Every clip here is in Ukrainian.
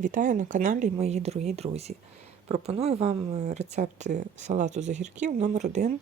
Вітаю на каналі мої дорогі друзі. Пропоную вам е, рецепт салату з огірків номер 1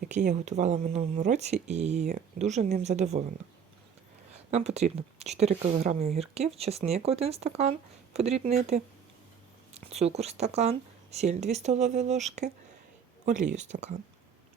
який я готувала в минулому році і дуже ним задоволена. Нам потрібно 4 кг огірків, чесник 1 стакан подрібнити, цукор стакан, сіль 2 столові ложки, олію стакан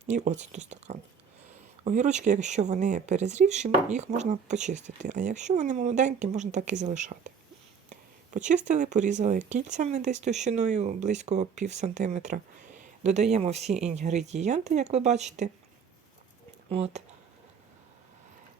і оцету стакан. Огірочки, якщо вони перезрівші, їх можна почистити, а якщо вони молоденькі, можна так і залишати. Почистили, порізали кільцями десь товщиною близько пів сантиметра. Додаємо всі інгредієнти, як ви бачите. От.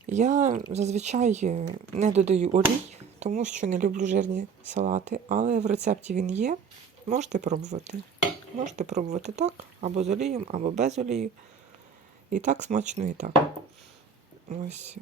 Я зазвичай не додаю олій, тому що не люблю жирні салати, але в рецепті він є. Можете пробувати. Можете пробувати так, або з олієм, або без олії. І так смачно, і так. Ось.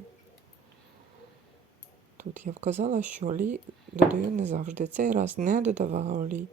Тут я вказала, що олій додаю не завжди. Цей раз не додавала олій.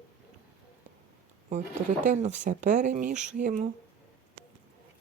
От, ретельно все перемішуємо,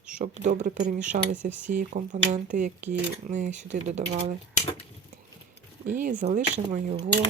щоб добре перемішалися всі компоненти, які ми сюди додавали. І залишимо його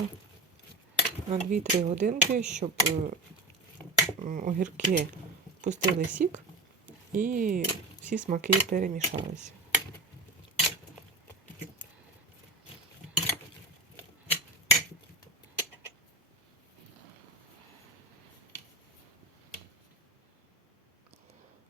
на 2-3 годинки, щоб огірки пустили сік і всі смаки перемішалися.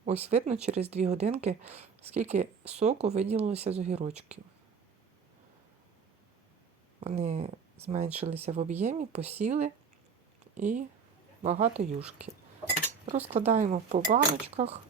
Ось видно через 2 годинки, скільки соку виділилося з огірочків. Вони зменшилися в об'ємі, посіли і багато юшки. Розкладаємо по баночках.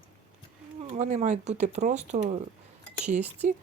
Вони мають бути просто чисті,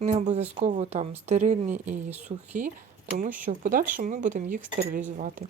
не обов'язково там стерильні і сухі, тому що в подальшому ми будемо їх стерилізувати.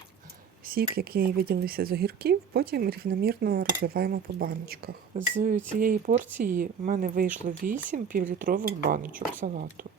Сік, який виділився з огірків, потім рівномірно розливаємо по баночках. З цієї порції в мене вийшло 8 півлітрових баночок салату.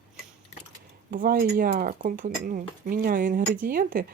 Буває, я компон... ну, міняю інгредієнти,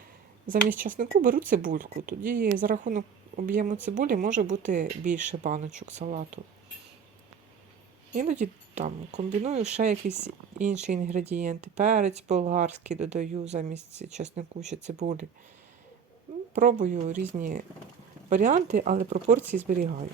замість часнику беру цибульку. Тоді за рахунок об'єму цибулі може бути більше баночок салату. Іноді там комбіную ще якісь інші інгредієнти. Перець болгарський додаю замість часнику чи цибулі. Пробую різні варіанти, але пропорції зберігаю.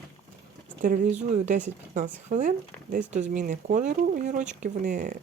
Стерилізую 10-15 хвилин, десь до зміни кольору огірочки, вони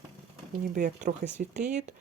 ніби як трохи світліють.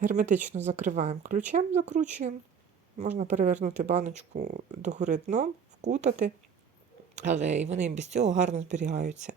Герметично закриваємо ключем, закручуємо. Можна перевернути баночку догори дном, вкутати, але і вони без цього гарно зберігаються.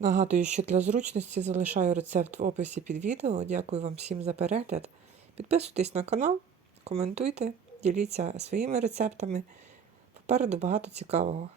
Нагадую, що для зручності залишаю рецепт в описі під відео. Дякую вам всім за перегляд. Підписуйтесь на канал. Коментуйте, діліться своїми рецептами. Попереду багато цікавого.